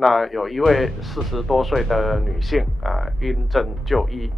那有一位四十多岁的女性啊，因症就医，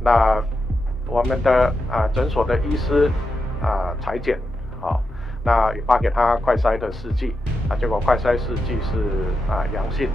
那我们的啊诊所的医师啊裁剪，好，那也发给她快筛的试剂，啊，结果快筛试剂是啊阳性，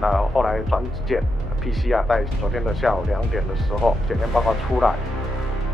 那后来转检 PCR，在昨天的下午两点的时候，检验报告出来，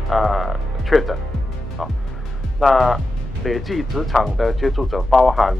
啊确诊，好，那累计职场的接触者包含。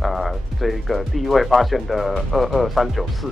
啊，这个第一位发现的二二三九四，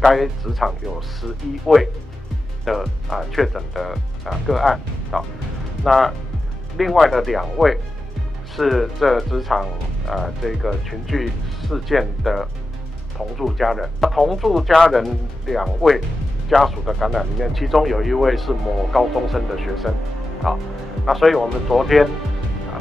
该职场有十一位的啊确诊的啊个案啊，那另外的两位是这职场啊这个群聚事件的同住家人，同住家人两位家属的感染里面，其中有一位是某高中生的学生啊，那所以我们昨天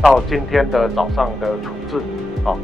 到今天的早上的处置啊。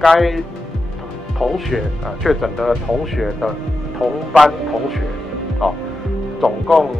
该同学啊确诊的同学的同班同学，哦，总共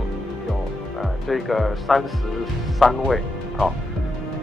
有呃这个三十三位，哦，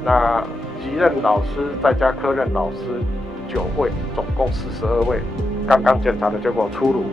那级任老师再加科任老师九位，总共四十二位。刚刚检查的结果出炉，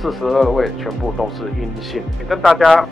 四十二位全部都是阴性。也跟大家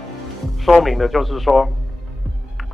说明的就是说，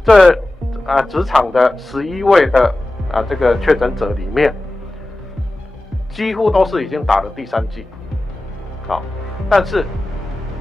这啊职场的十一位的啊这个确诊者里面。几乎都是已经打了第三剂，好，但是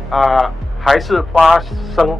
啊还是发生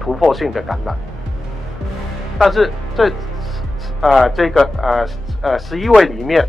突破性的感染，但是这啊这个呃呃十一位里面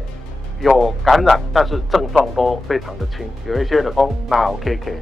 有感染，但是症状都非常的轻，有一些的工那 OK K，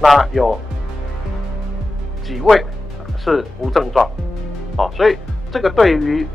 那有几位是无症状，哦，所以这个对于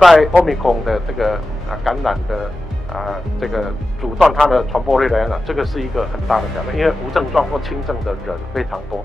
在奥密克戎的这个啊感染的。啊，这个阻断它的传播率来讲，这个是一个很大的挑战，因为无症状或轻症的人非常多。